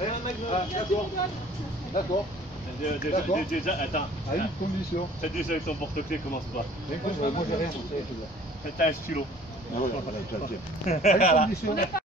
ah, d'accord. D'accord. déjà, déjà, D'accord. attends, À une condition. t'as déjà avec ton porte-clés, comment ça va Écoute, moi j'ai rien. T'as un stylo. Ah ouais, voilà, tiens, tiens. À une condition.